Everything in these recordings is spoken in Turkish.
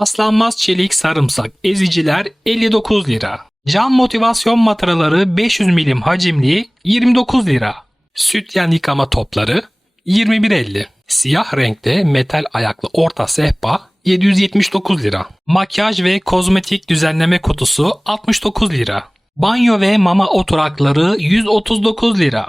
Paslanmaz çelik sarımsak eziciler 59 lira. Cam motivasyon mataraları 500 milim hacimli 29 lira. Sütyen yıkama topları 21.50. Siyah renkte metal ayaklı orta sehpa 779 lira. Makyaj ve kozmetik düzenleme kutusu 69 lira. Banyo ve mama oturakları 139 lira.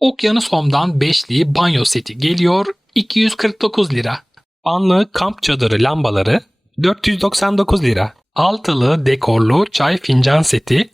Okyanus Home'dan beşli banyo seti geliyor 249 lira. Anlı kamp çadırı lambaları 499 lira. Altılı dekorlu çay fincan seti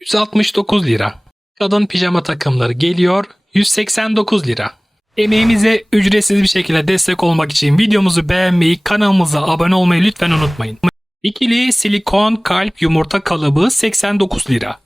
169 lira. Kadın pijama takımları geliyor 189 lira. Emeğimize ücretsiz bir şekilde destek olmak için videomuzu beğenmeyi, kanalımıza abone olmayı lütfen unutmayın. İkili silikon kalp yumurta kalıbı 89 lira.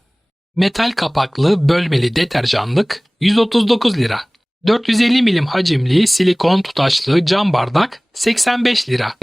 Metal kapaklı bölmeli deterjanlık 139 lira. 450 milim hacimli silikon tutaşlı cam bardak 85 lira.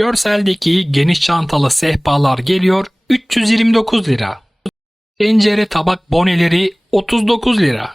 Görseldeki geniş çantalı sehpalar geliyor 329 lira. Tencere tabak boneleri 39 lira.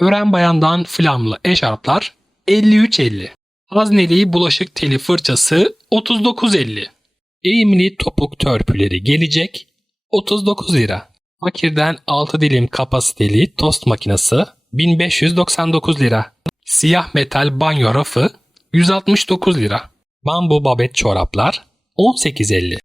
Ören bayandan flamlı eşarplar 53.50. Hazneli bulaşık teli fırçası 39.50. Eğimli topuk törpüleri gelecek 39 lira. Fakirden 6 dilim kapasiteli tost makinesi 1599 lira. Siyah metal banyo rafı 169 lira. Bambu babet çoraplar 18.50.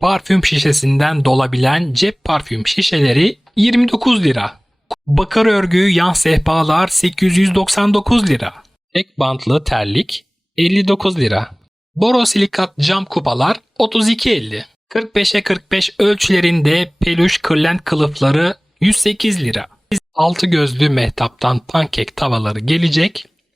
Parfüm şişesinden dolabilen cep parfüm şişeleri 29 lira. Bakır örgü yan sehpalar 899 lira. Tek bantlı terlik 59 lira. Borosilikat cam kupalar 32.50. 45'e 45 ölçülerinde peluş kırlent kılıfları 108 lira. Altı gözlü mehtaptan pankek tavaları gelecek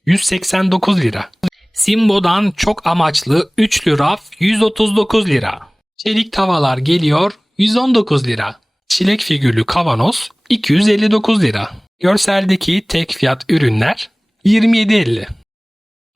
189 lira. Simbo'dan çok amaçlı üçlü raf 139 lira. Çelik tavalar geliyor 119 lira. Çilek figürlü kavanoz 259 lira. Görseldeki tek fiyat ürünler 27.50.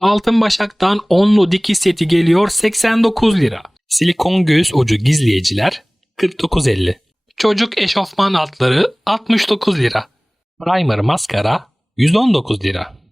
Altın başaktan onlu dikiş seti geliyor 89 lira. Silikon göğüs ucu gizleyiciler 49.50. Çocuk eşofman altları 69 lira. Primer maskara 119 lira.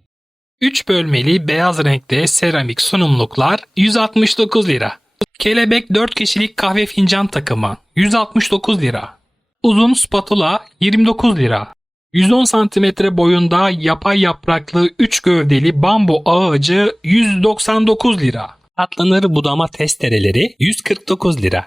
3 bölmeli beyaz renkte seramik sunumluklar 169 lira. Kelebek 4 kişilik kahve fincan takımı 169 lira. Uzun spatula 29 lira. 110 cm boyunda yapay yapraklı 3 gövdeli bambu ağacı 199 lira. Atlanır budama testereleri 149 lira.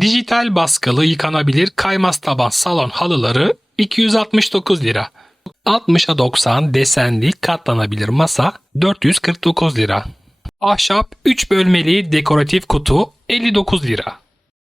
Dijital baskılı yıkanabilir kaymaz taban salon halıları 269 lira. 60'a 90 desenli katlanabilir masa 449 lira. Ahşap 3 bölmeli dekoratif kutu 59 lira.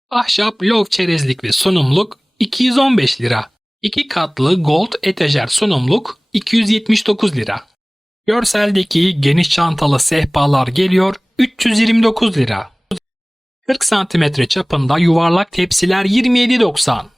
Ahşap lov çerezlik ve sunumluk 215 lira. 2 katlı gold etajer sunumluk 279 lira. Görseldeki geniş çantalı sehpalar geliyor 329 lira. 40 cm çapında yuvarlak tepsiler 27.90.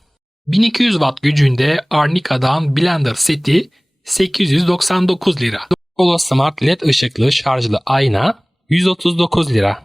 1200 watt gücünde Arnica'dan blender seti 899 lira. Polo Smart LED ışıklı şarjlı ayna 139 lira.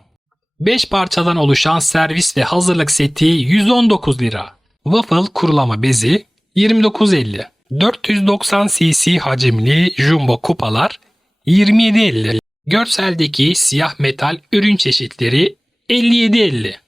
5 parçadan oluşan servis ve hazırlık seti 119 lira. Waffle kurulama bezi 29.50. 490 cc hacimli jumbo kupalar 27.50. Görseldeki siyah metal ürün çeşitleri 57.50.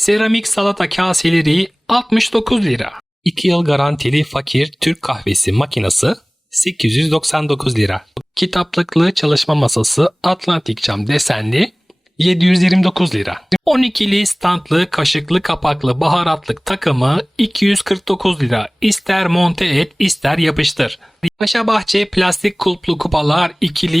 Seramik salata kaseleri 69 lira. 2 yıl garantili fakir Türk kahvesi makinesi 899 lira. Kitaplıklı çalışma masası Atlantik cam desenli 729 lira. 12'li standlı kaşıklı kapaklı baharatlık takımı 249 lira. İster monte et ister yapıştır. Paşa Bahçe plastik kulplu kupalar ikili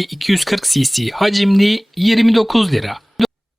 240 cc hacimli 29 lira.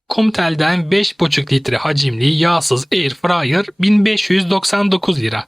Kumtel'den 5,5 litre hacimli yağsız air fryer 1599 lira.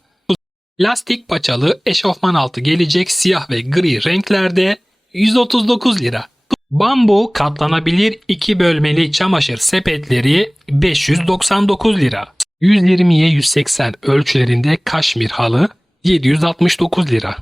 Lastik paçalı eşofman altı gelecek siyah ve gri renklerde 139 lira. Bambu katlanabilir 2 bölmeli çamaşır sepetleri 599 lira. 120'ye 180 ölçülerinde kaşmir halı 769 lira.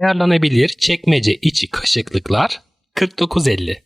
Ayarlanabilir çekmece içi kaşıklıklar 49.50.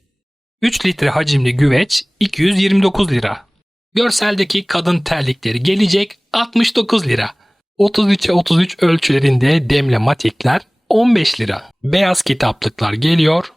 3 litre hacimli güveç 229 lira. Görseldeki kadın terlikleri gelecek 69 lira. 33'e 33 ölçülerinde demle matikler 15 lira. Beyaz kitaplıklar geliyor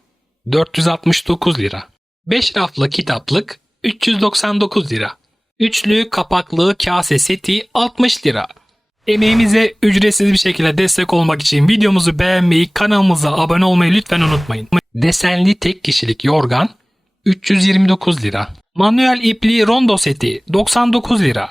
469 lira. 5 raflı kitaplık 399 lira. Üçlü kapaklı kase seti 60 lira. Emeğimize ücretsiz bir şekilde destek olmak için videomuzu beğenmeyi, kanalımıza abone olmayı lütfen unutmayın. Desenli tek kişilik yorgan 329 lira. Manuel ipli rondo seti 99 lira.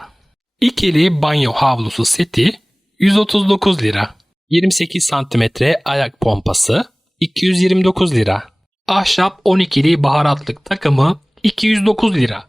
İkili banyo havlusu seti 139 lira. 28 santimetre ayak pompası 229 lira. Ahşap 12'li baharatlık takımı 209 lira.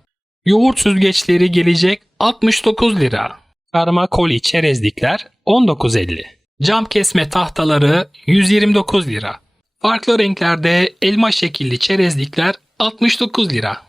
Yoğurt süzgeçleri gelecek 69 lira. Karma koli çerezlikler 19.50. Cam kesme tahtaları 129 lira. Farklı renklerde elma şekilli çerezlikler 69 lira.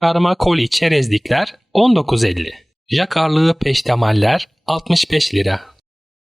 Karma koli çerezlikler 19.50. Jakarlı peştemaller 65 lira.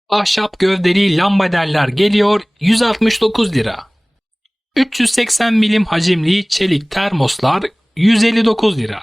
Ahşap gövdeli lambaderler geliyor 169 lira. 380 milim hacimli çelik termoslar 159 lira.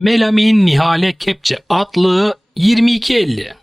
Melamin Nihale Kepçe atlığı 22.50.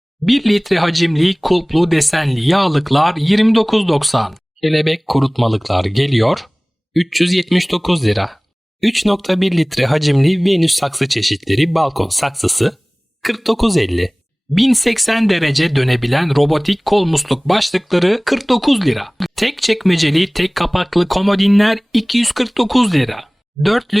1 litre hacimli kulplu desenli yağlıklar 29.90. Kelebek kurutmalıklar geliyor 379 lira. 3.1 litre hacimli Venüs saksı çeşitleri balkon saksısı 49.50. 1080 derece dönebilen robotik kol musluk başlıkları 49 lira. Tek çekmeceli tek kapaklı komodinler 249 lira. Dörtlü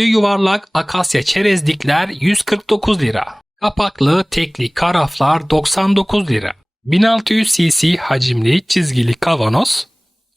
yuvarlak akasya çerezlikler 149 lira. Kapaklı tekli karaflar 99 lira. 1600 cc hacimli çizgili kavanoz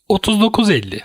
39.50.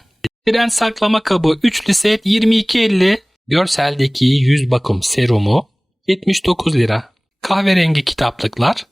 Tren saklama kabı üçlü set 22.50. Görseldeki yüz bakım serumu 79 lira. Kahverengi kitaplıklar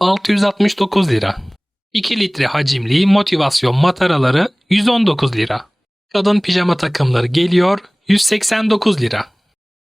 669 lira. 2 litre hacimli motivasyon mataraları 119 lira. Kadın pijama takımları geliyor 189 lira.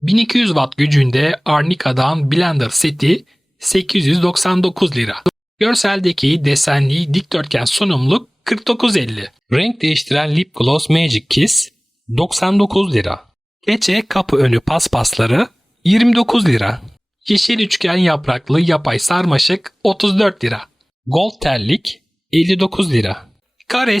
1200 watt gücünde Arnica'dan blender seti 899 lira. Görseldeki desenli dikdörtgen sunumluk 49.50. Renk değiştiren lip gloss Magic Kiss 99 lira. Keçe kapı önü paspasları 29 lira. Yeşil üçgen yapraklı yapay sarmaşık 34 lira. Gold terlik 59 lira. Kare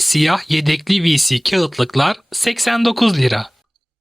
siyah yedekli VC kağıtlıklar 89 lira.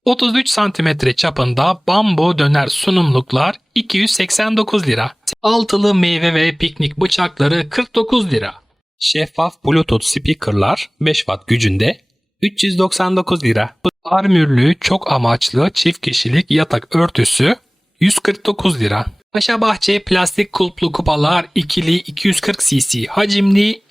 33 santimetre çapında bambu döner sunumluklar 289 lira. Altılı meyve ve piknik bıçakları 49 lira. Şeffaf Bluetooth speakerlar 5 watt gücünde 399 lira. Armürlü çok amaçlı çift kişilik yatak örtüsü 149 lira. Paşa Bahçe plastik kulplu kupalar ikili 240 cc hacimli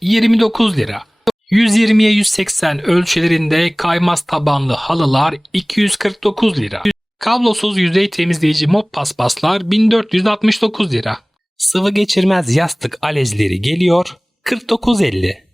29 lira. 120'ye 180 ölçülerinde kaymaz tabanlı halılar 249 lira. Kablosuz yüzey temizleyici mop paspaslar 1469 lira. Sıvı geçirmez yastık alezleri geliyor 49.50.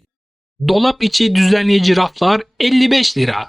Dolap içi düzenleyici raflar 55 lira.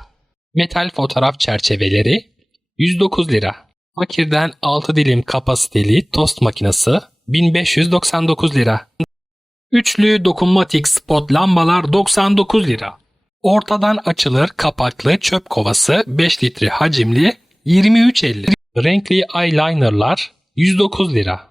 Metal fotoğraf çerçeveleri 109 lira. Fakirden 6 dilim kapasiteli tost makinesi 1599 lira. Üçlü dokunmatik spot lambalar 99 lira. Ortadan açılır kapaklı çöp kovası 5 litre hacimli 23.50. Renkli eyelinerlar 109 lira.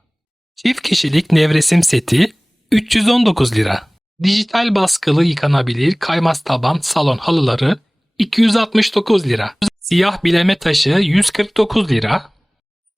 Çift kişilik nevresim seti 319 lira. Dijital baskılı yıkanabilir kaymaz taban salon halıları 269 lira. Siyah bileme taşı 149 lira.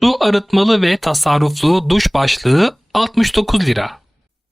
Su arıtmalı ve tasarruflu duş başlığı 69 lira.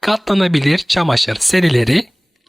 Katlanabilir çamaşır serileri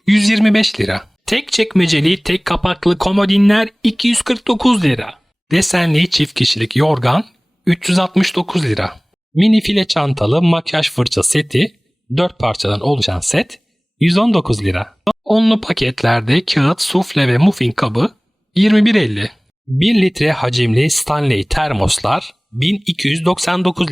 125 lira. Tek çekmeceli tek kapaklı komodinler 249 lira. Desenli çift kişilik yorgan 369 lira. Mini file çantalı makyaj fırça seti 4 parçadan oluşan set 119 lira. Onlu paketlerde kağıt, sufle ve muffin kabı 21.50. 1 litre hacimli Stanley termoslar 1299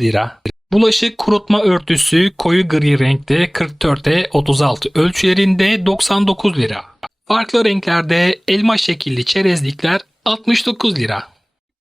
lira. Bulaşık kurutma örtüsü koyu gri renkte 44'e 36 ölçülerinde 99 lira. Farklı renklerde elma şekilli çerezlikler 69 lira.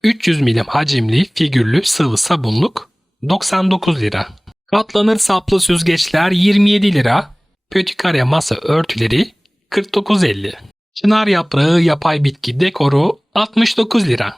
300 milim hacimli figürlü sıvı sabunluk 99 lira. Katlanır saplı süzgeçler 27 lira. Pötikare masa örtüleri 49.50. Çınar yaprağı yapay bitki dekoru 69 lira.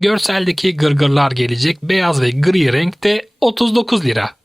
Görseldeki gırgırlar gelecek beyaz ve gri renkte 39 lira.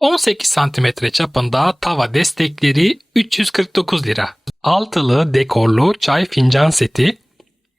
18 cm çapında tava destekleri 349 lira. Altılı dekorlu çay fincan seti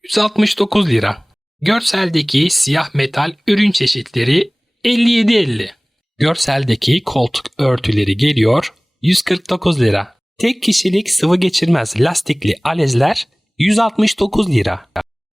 169 lira. Görseldeki siyah metal ürün çeşitleri 57.50. Görseldeki koltuk örtüleri geliyor 149 lira. Tek kişilik sıvı geçirmez lastikli alezler 169 lira.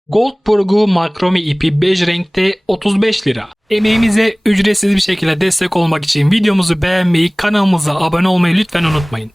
Goldburg'u makrome ipi bej renkte 35 lira. Emeğimize ücretsiz bir şekilde destek olmak için videomuzu beğenmeyi, kanalımıza abone olmayı lütfen unutmayın.